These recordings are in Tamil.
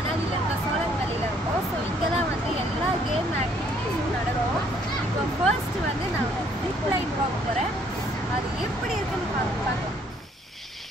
மணாலியில் இருக்க சோழன்வெளியில் இருக்கோம். ஸோ இங்கே தான் வந்து எல்லா கேம் ஆக்டிவிட்டீஸும் நடக்கும். இப்போ ஃபர்ஸ்ட் வந்து நான் ஜிப் லைன் போக போகிறேன் அது எப்படி இருக்குன்னு பார்க்க பார்க்கலாம்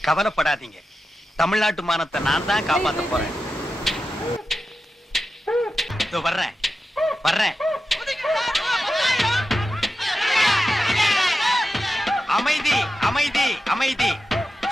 கவலைப்படாதீங்க. தமிழ்நாட்டு மானத்தை நான் தான் காப்பாற்ற போறேன். இதோ வர்றேன். வர்றேன். அமைதி அமைதி அமைதி.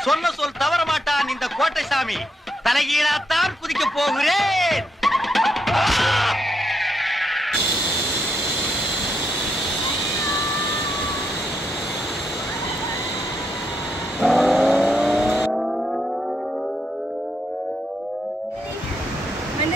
சொன்ன சொல் தவற மாட்டான் இந்த கோட்டை சாமி. தலைகீழாத்தான் குதிக்க போகிறேன்.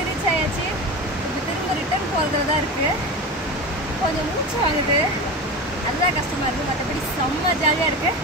ரீச் ஆயாச்சு. திரும்ப ரிட்டர்ன் தான் கொஞ்சம் மூச்சு வாங்குது. அதுதான் கஷ்டமாக இருக்குது மற்றபடி செம்ம ஜாலியாக இருக்குது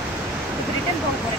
இப்போ ரிட்டர்ன் போக போகிறேன்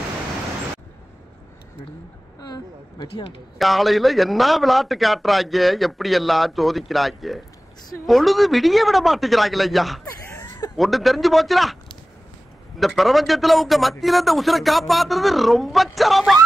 காலையில என்ன விளையாட்டு காட்டுறாங்க? எப்படி எல்லாம் சோதிக்கிறாங்க? பொழுது விடிய விட மாட்டேங்கிறாங்களே ஐயா. ஒண்ணு தெரிஞ்சு போச்சுடா. இந்த பிரபஞ்சத்துல உங்க மத்தியில இந்த உசுரை காப்பாத்துறது ரொம்ப சிரமம்.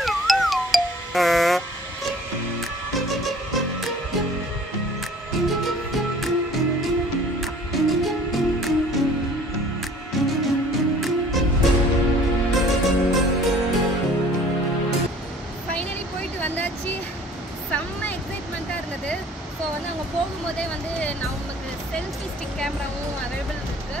இருந்தது ஸோ வந்து அங்கே போகும்போதே வந்து நான் உங்களுக்கு செல்ஃபி ஸ்டிக் கேமராவும் அவைலபிள் இருக்குது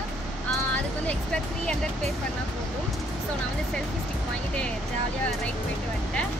அதுக்கு வந்து எக்ஸ்ட்ரா த்ரீ ஹண்ட்ரட் பே பண்ணால் போதும். ஸோ நான் வந்து செல்ஃபி ஸ்டிக் வாங்கிட்டு ஜாலியாக ரைட் போயிட்டு வந்துட்டேன்.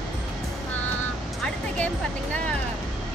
அடுத்த கேம் பார்த்தீங்கன்னா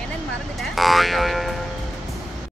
என்னன்னு மறந்துட்டேன்.